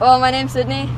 Well, my name's Sydney.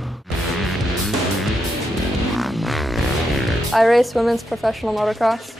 I race women's professional motocross.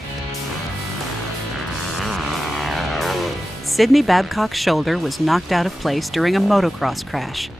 Sydney Babcock's shoulder was knocked out of place during a motocross crash,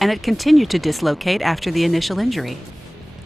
and it continued to dislocate after the initial injury.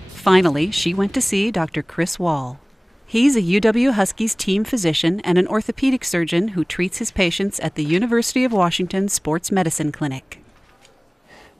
Finally, she went to see Dr. Chris Wahl. He's a UW Huskies team physician and an orthopedic surgeon who treats his patients at the University of Washington Sports Medicine Clinic.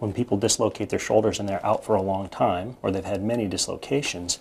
When people dislocate their shoulders and they're out for a long time, or they've had many dislocations,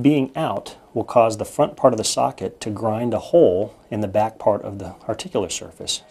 being out will cause the front part of the socket to grind a hole in the back part of the articular surface.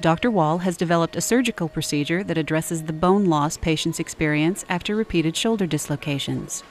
Dr. Wahl has developed a surgical procedure that addresses the bone loss patients experience after repeated shoulder dislocations.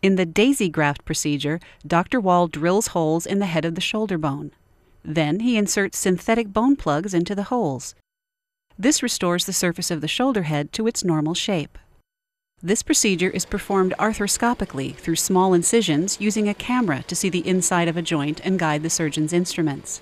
In the DAISY graft procedure, Dr. Wahl drills holes in the head of the shoulder bone. Then he inserts synthetic bone plugs into the holes. This restores the surface of the shoulder head to its normal shape. This procedure is performed arthroscopically through small incisions using a camera to see the inside of a joint and guide the surgeon's instruments.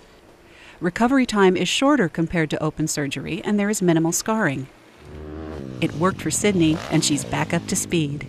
Recovery time is shorter compared to open surgery, and there is minimal scarring. It worked for Sydney, and she's back up to speed.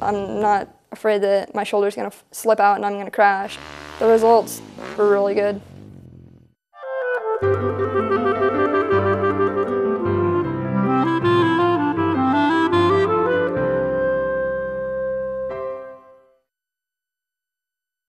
I'm not afraid that my shoulder's going to slip out and I'm going to crash. The results were really good.